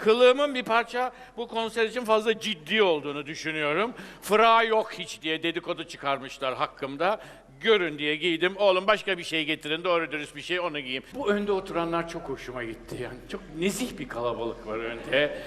kılığımın bir parça bu konser için fazla ciddi olduğunu düşünüyorum. Fıra yok hiç diye dedikodu çıkarmışlar hakkımda. Görün diye giydim. Oğlum başka bir şey getirin, doğru dürüst bir şey onu giyeyim. Bu önde oturanlar çok hoşuma gitti. Yani çok nezih bir kalabalık var önde.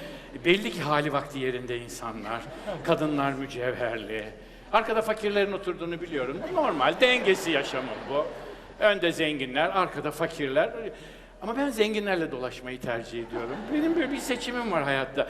Belli ki hali vakti yerinde insanlar. Kadınlar mücevherli. Arkada fakirlerin oturduğunu biliyorum. Normal, dengesi yaşamım bu. Önde zenginler, arkada fakirler. Ama ben zenginlerle dolaşmayı tercih ediyorum. Benim böyle bir seçimim var hayatta.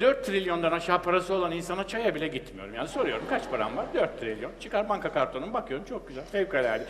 4 trilyondan aşağı parası olan insana çaya bile gitmiyorum. Yani soruyorum kaç param var? 4 trilyon. Çıkar banka kartonunu bakıyorum çok güzel, fevkalade.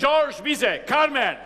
George Bize, Carmen.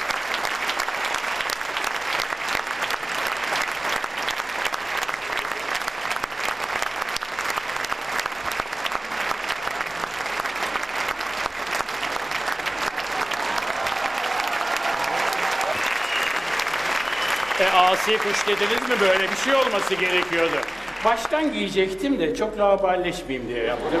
Asi kuş dediniz mi böyle bir şey olması gerekiyordu. Baştan giyecektim de çok laballeşmeyeyim diye yaptım.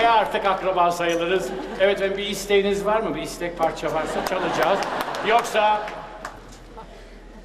E artık akraba sayılırız. Evet efendim bir isteğiniz var mı? Bir istek parça varsa çalacağız. Yoksa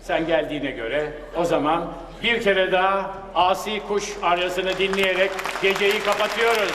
sen geldiğine göre o zaman bir kere daha asi kuş aryasını dinleyerek geceyi kapatıyoruz.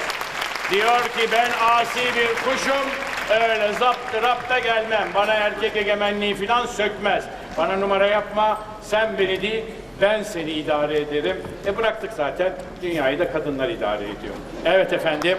Diyor ki ben asi bir kuşum, öyle zaptı rapta gelmem. Bana erkek egemenliği falan sökmez. Bana numara yapma, sen beni değil, ben seni idare ederim. E bıraktık zaten, dünyayı da kadınlar idare ediyor. Evet efendim,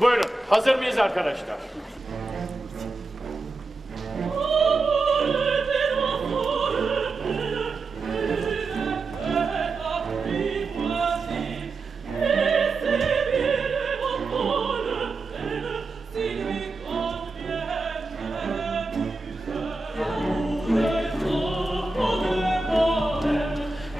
buyurun. Hazır mıyız arkadaşlar?